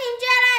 Team Jedi,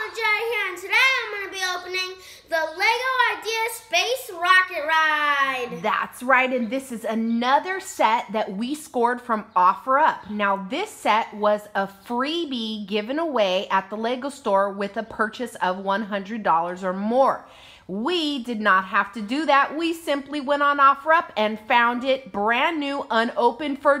Jedi here, and today I'm going to be opening the LEGO Idea Space Rocket Ride. That's right, and this is another set that we scored from OfferUp. Now, this set was a freebie given away at the LEGO store with a purchase of $100 or more. We did not have to do that. We simply went on OfferUp and found it brand new, unopened for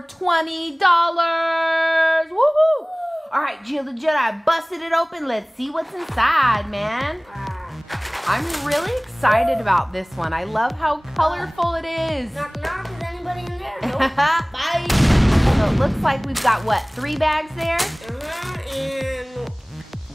$20. Woohoo! All right, Gio the Jedi, busted it open. Let's see what's inside, man. I'm really excited about this one. I love how colorful it is. Knock, knock. Is anybody in there? Nope. Bye. So it looks like we've got, what, three bags there? Uh-huh, and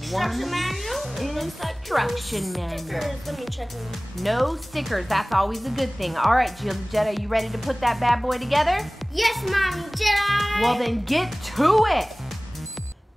instruction manual. Looks like no manual. stickers. Let me check them. No stickers. That's always a good thing. All right, Gio the Jedi, you ready to put that bad boy together? Yes, Mommy Jedi. Well, then get to it.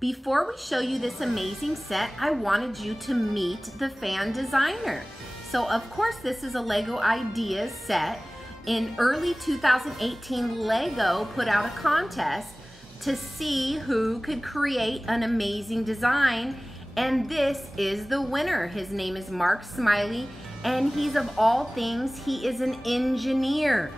Before we show you this amazing set, I wanted you to meet the fan designer. So, of course, this is a LEGO Ideas set. In early 2018, LEGO put out a contest to see who could create an amazing design. And this is the winner. His name is Mark Smiley, and he's of all things, he is an engineer,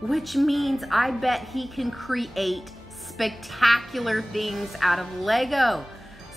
which means I bet he can create spectacular things out of Lego.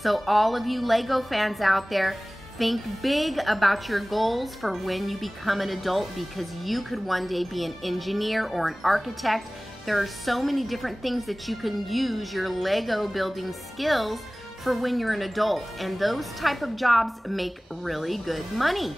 So all of you Lego fans out there, think big about your goals for when you become an adult because you could one day be an engineer or an architect. There are so many different things that you can use your Lego building skills for when you're an adult and those type of jobs make really good money.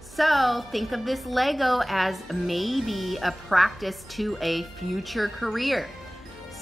So think of this Lego as maybe a practice to a future career.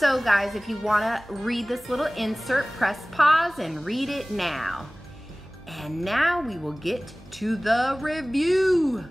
So guys, if you want to read this little insert, press pause and read it now. And now we will get to the review.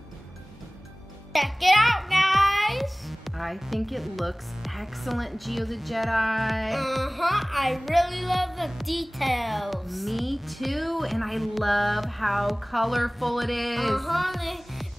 Check it out, guys. I think it looks excellent, Gio the Jedi. Uh-huh. I really love the details. Me too, and I love how colorful it is. Uh-huh.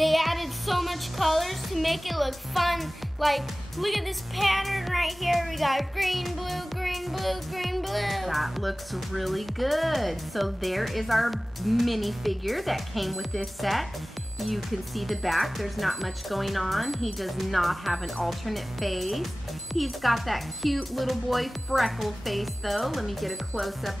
They, added so much colors to make it look fun. Like, look at this pattern right here. We got green, blue, green, blue, green, blue. That looks really good. So there is our minifigure that came with this set. You can see the back. There's not much going on. He does not have an alternate face. He's got that cute little boy freckle face though. Let me get a close up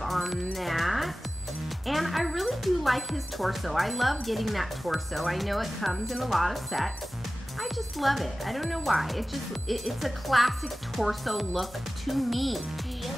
on that. And I really do like his torso. I love getting that torso. I know it comes in a lot of sets. I just love it. I don't know why. It just it, it's a classic torso look to me.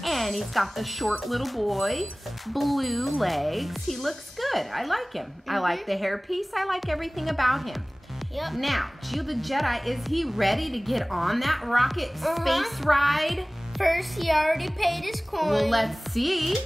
And he's got the short little boy, blue legs. He looks good. I like him. I like Mhm. the hairpiece. I like everything about him. Yep. Now, Gio the Jedi, is he ready to get on that rocket Uh-huh. space ride? First, he already paid his coin. Well, let's see.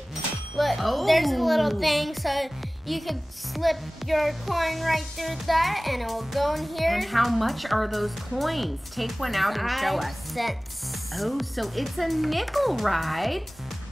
Look, there's a little Oh. thing so you could slip your coin right through that and it will go in here. And how much are those coins? Take one out and show Five us. cents. Oh, so it's a nickel ride.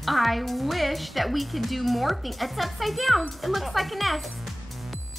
I wish that we could do more things. It's upside down. It looks like an S.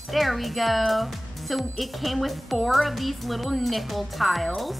There we go. So it came with four of these little nickel tiles,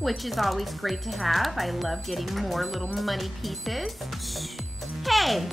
which is always great to have. I love getting more little money pieces. Hey,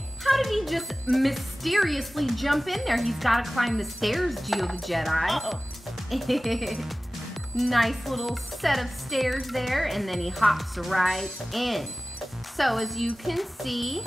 he just mysteriously jump in there? He's got to climb the stairs, Gio the Jedi. Uh-oh. nice little set of stairs there and then he hops right in. So as you can see,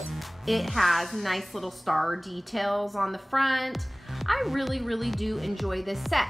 it has nice little star details on the front. I really, really do enjoy this set.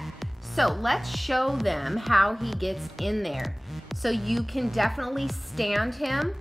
So let's show them how he gets in there. So you can definitely stand him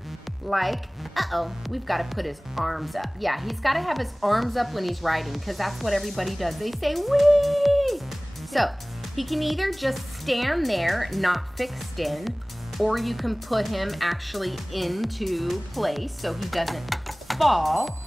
like, uh-oh, we've got to put his arms up. Yeah, he's got to have his arms up when he's riding because that's what everybody does. They say, wee! So he can either just stand there, not fixed in, or you can put him actually into place so he doesn't fall.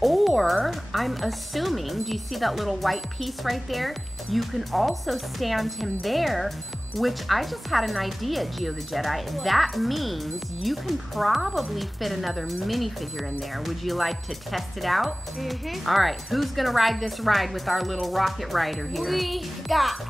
Or I'm assuming, do you see that little white piece right there? You can also stand him there, which I just had an idea, Gio the Jedi. That means you can probably fit another minifigure in there. Would you like to test it out? Mm-hmm. All right, who's gonna ride this ride with our little rocket rider here? We got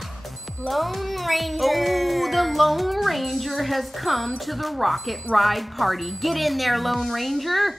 Lone Ranger. Oh, the Lone Ranger has come to the rocket ride party. Get in there, Lone Ranger.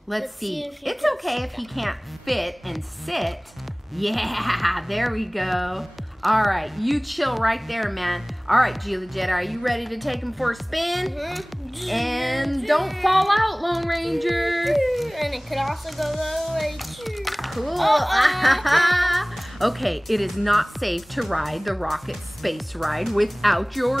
Let's, Let's see. see it's okay if he can't fit and sit. Yeah, there we go. All right, you chill right there, man. All right, the Jedi, are you ready to take him for a spin? Mhm. And don't fall out, Lone Ranger. And it could also go the other way too. Cool. Okay, it is not safe to ride the rocket space ride without your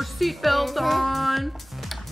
seatbelt Mhm. on.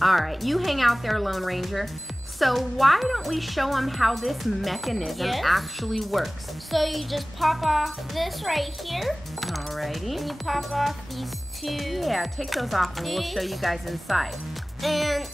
All right, you hang out there, Lone Ranger. So why don't we show them how this mechanism Yes. actually works? So you just pop off this right here, Alrighty. and you pop off these two, Yeah, take those off and we'll show you guys inside. and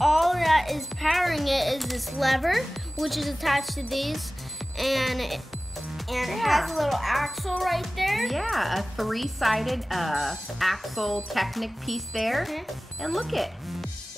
all that is powering it is this lever, which is attached to these, and it, and it has a little axle right there. Yeah, a three-sided uh, axle Technic piece there. Mhm. And look it,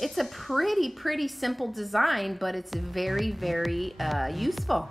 it's a pretty, pretty simple design, but it's very, very uh, useful.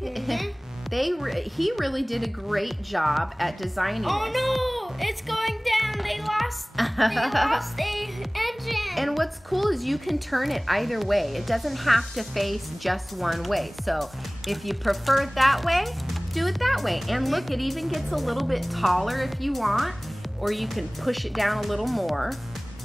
Mhm. they re- he really did a great job at designing Oh it. no, it's going down. They lost. They lost a engine. And what's cool is you can turn it either way. It doesn't have to face just one way. So if you prefer it that way, do it that way. And look, it even gets a little bit taller if you want, or you can push it down a little more.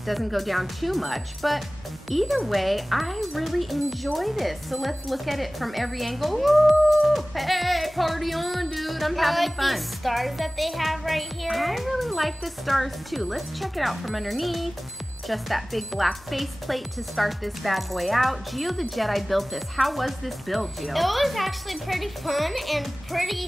Doesn't go down too much, but either way, I really enjoy this. So let's look at it from every angle. Woo! Hey, party on, dude. I'm I having like fun. these stars that they have right here. I really like the stars too. Let's check it out from underneath. Just that big black face plate to start this bad boy out. Gio the Jedi built this. How was this build, Gio? It was actually pretty fun and pretty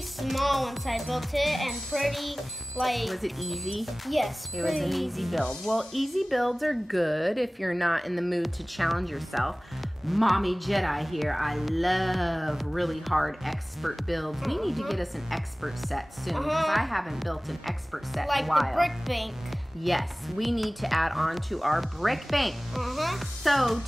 small once I built it, and pretty like Was it easy? yes, It was an easy build. Well, easy builds are good if you're not in the mood to challenge yourself. Mommy Jedi here. I love really hard expert builds. We need to get us an expert set soon because Uh-huh. I haven't built an expert set like in a while. Like the brick bank. Yes, we need to add on to our brick bank. Uh huh. So,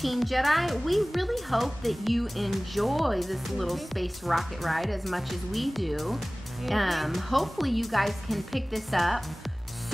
Team Jedi, we really hope that you enjoy this little space rocket ride as much as we do. Um, hopefully, you guys can pick this up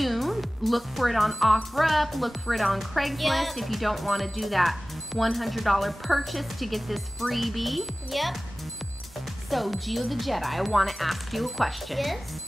soon. Look for it on OfferUp, look for it on Craigslist Yep. if you don't want to do that $100 purchase to get this freebie. Yep. So, Gio the Jedi, I want to ask you a question. Yes.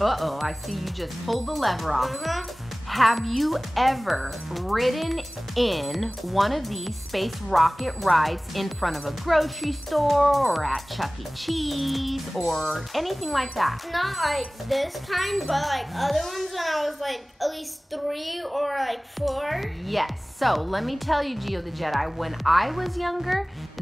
Uh oh, I see you just pulled the lever off. huh. Have you ever ridden in one of these space rocket rides in front of a grocery store or at Chuck E. Cheese or anything like that? Not like this kind, but like other ones when I was like at least three or like four. Yes. So let me tell you, Gio the Jedi, when I was younger,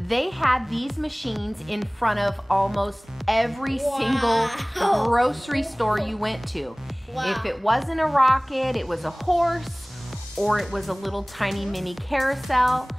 they had these machines in front of almost every Wow. single grocery store you went to. Wow. If it wasn't a rocket, it was a horse or it was a little tiny mini carousel.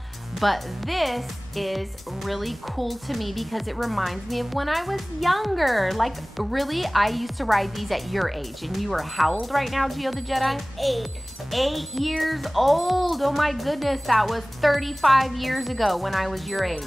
But this is really cool to me because it reminds me of when I was younger. Like, really, I used to ride these at your age. And you are how old right now, Gio the Jedi? Eight. Eight years old. Oh my goodness, that was 35 years ago when I was your age.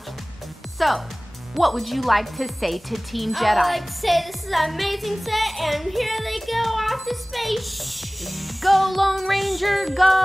So, what would you like to say to Team Jedi? I would like to say this is an amazing set, and here they go off to space. Go, Lone Ranger, go!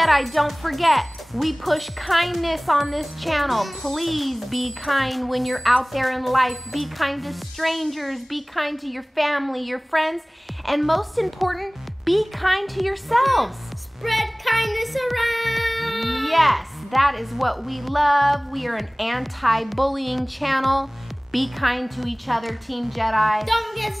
And Team Jedi, don't forget, we push kindness on this channel. Please be kind when you're out there in life. Be kind to strangers, be kind to your family, your friends, and most important, be kind to yourselves. Spread kindness around. Yes, that is what we love. We are an anti bullying channel. Be kind to each other, Team Jedi. Don't forget to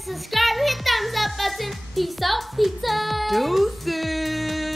subscribe, hit thumbs up button. Peace out, pizza. Deuces.